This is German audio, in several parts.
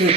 Schnitz.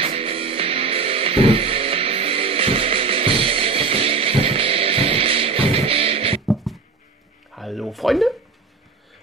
Hallo Freunde,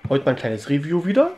heute mal ein kleines Review wieder.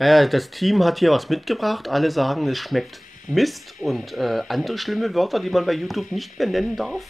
Äh, das Team hat hier was mitgebracht. Alle sagen, es schmeckt Mist und äh, andere schlimme Wörter, die man bei YouTube nicht mehr nennen darf.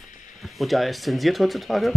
Wird ja alles zensiert heutzutage.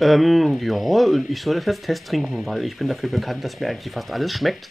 Ähm, ja, und ich soll das jetzt Test trinken, weil ich bin dafür bekannt, dass mir eigentlich fast alles schmeckt.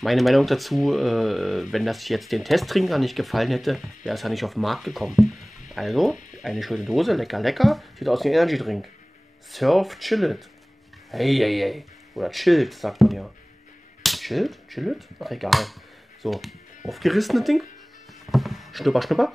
Meine Meinung dazu, äh, wenn das jetzt den Testtrinker nicht gefallen hätte, wäre es ja nicht auf den Markt gekommen. Also, eine schöne Dose, lecker, lecker. Sieht aus wie ein Energy Drink. Surf Chillet. Hey, hey, hey. Oder Chillt, sagt man ja. Chillt? Chillet? Ach, egal. So, aufgerissenes Ding. Schnupper, schnupper.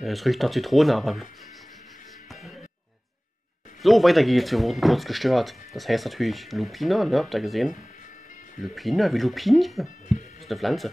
Es riecht nach Zitrone, aber. So, weiter geht's. Wir wurden kurz gestört. Das heißt natürlich Lupina, ne? Habt ihr gesehen? Lupina? Wie Lupinie? Das ist eine Pflanze.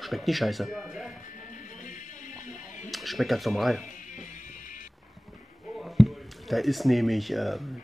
Schmeckt nicht scheiße. Schmeckt ganz normal. Da ist nämlich. Ähm,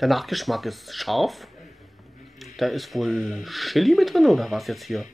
der Nachgeschmack ist scharf. Da ist wohl Chili mit drin oder was jetzt hier?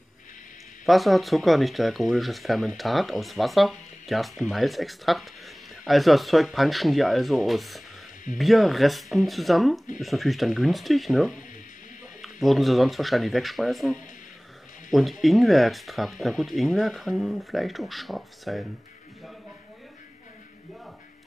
Wasser, Zucker, nicht alkoholisches Fermentat aus Wasser, Gerstenmalzextrakt. Also das Zeug punchen die also aus Bierresten zusammen. Ist natürlich dann günstig, ne? Würden sie sonst wahrscheinlich wegschmeißen. Und Ingwerextrakt. Na gut, Ingwer kann vielleicht auch scharf sein.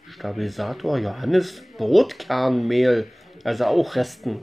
Stabilisator, Johannes, Brotkernmehl, also auch Resten.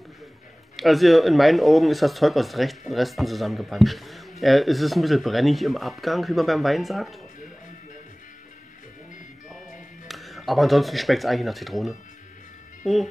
Also in meinen Augen ist das Zeug aus Resten zusammengepanscht. Äh, es ist ein bisschen brennig im Abgang, wie man beim Wein sagt. Aber ansonsten schmeckt es eigentlich nach Zitrone. Hm.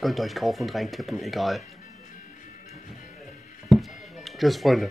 Könnt ihr euch kaufen und reinkippen, egal. Tschüss, Freunde.